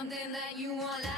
something that you want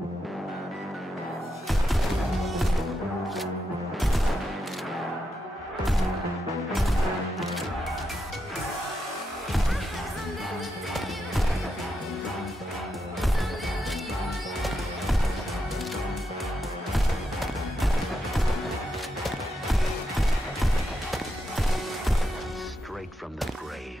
From the grave.